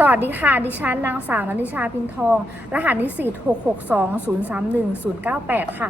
สวัสดีค่ะ ดิฉันนางสาวนันทิชาพินทอง รหัสนิสิต662031098 ค่ะ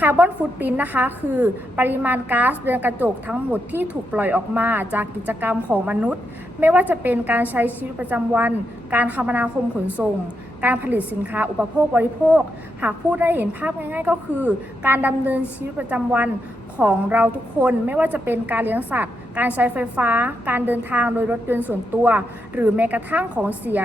คาร์บอนฟุตปรินนะคะ คือปริมาณก๊าซเรือนกระจกทั้งหมดที่ถูกปล่อยออกมาจากกิจกรรมของมนุษย์ ไม่ว่าจะเป็นการใช้ชีวิตประจำวัน การคมนาคมขนส่ง การผลิตสินค้าอุปโภคบริโภค หากพูดได้เห็นภาพง่ายๆ ก็คือ การดำเนินชีวิตประจำวันของเราทุกคนไม่ว่าจะเป็นการเลี้ยงสัตว์ การใช้ไฟฟ้า การเดินทางโดยรถยนต์ส่วนตัว หรือแม้กระทั่งของเสีย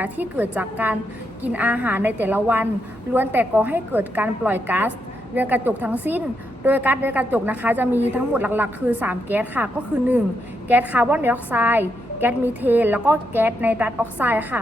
ที่เกิดจากการกินอาหารในแต่ละวัน ล้วนแต่ก่อให้เกิดการปล่อยก๊าซ เรือนกระจกทั้งสิ้น โดยก๊าซเรือนกระจกนะคะ จะมีทั้งหมดหลักๆ คือ 3 แก๊สค่ะ ก็คือ 1 แก๊สคาร์บอนไดออกไซด์ แก๊สมีเทน แล้วก็แก๊สไนตรัสออกไซด์ค่ะ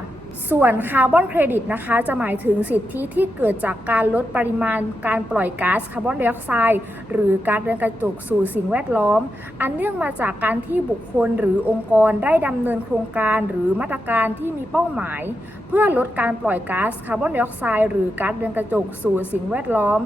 ส่วนคาร์บอนเครดิตนะคะ จะหมายถึงสิทธิที่เกิดจากการลดปริมาณการปล่อยก๊าซคาร์บอนไดออกไซด์หรือก๊าซเรือนกระจกสู่สิ่งแวดล้อม อันเนื่องมาจากการที่บุคคลหรือองค์กรได้ดำเนินโครงการหรือมาตรการที่มีเป้าหมาย เพื่อลดการปล่อยก๊าซคาร์บอนไดออกไซด์หรือก๊าซเรือนกระจกสู่สิ่งแวดล้อม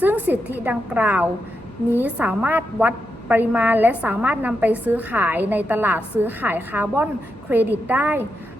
ซึ่งสิทธิดังกล่าว นี้สามารถวัด ปริมาณและสามารถนำไปซื้อขายในตลาดซื้อขายคาร์บอนเครดิตได้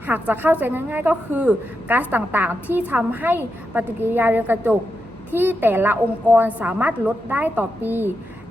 หากจะเข้าใจง่ายๆก็คือก๊าซต่างๆ ที่ทำให้ปฏิกิริยาเรือนกระจก ที่แต่ละองค์กรสามารถลดได้ต่อปี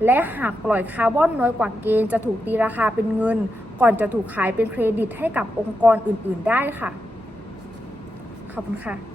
และหากปล่อยคาร์บอนน้อยกว่าเกณฑ์จะถูกตีราคาเป็นเงิน ก่อนจะถูกขายเป็นเครดิตให้กับองค์กรอื่นๆ ได้ค่ะ ขอบคุณค่ะ